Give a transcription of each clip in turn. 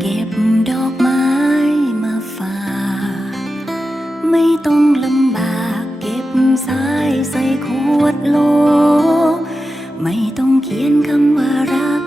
เก็บดอกไม้มาฝาไม่ต้องลำบากเก็บสายใส่ขวดโล ไม่ต้องเขียนคำว่ารัก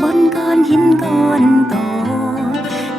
บนก้อนหินก้อนโต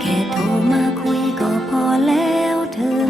แค่โทรมาคุยก็พอแล้วเธอ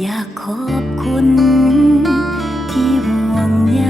อยากขอบคุณที่หวงใย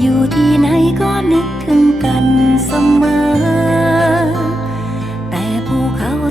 อยู่ที่ไหนก็นึกถึงกันเสมอ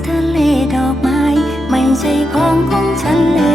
ทะเลดอกไม้ ไม่ใช่ของของฉันเลย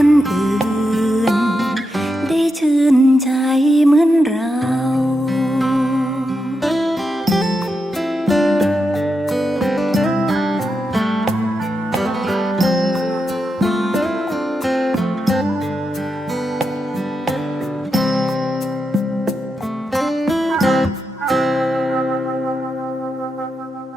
คนอื่น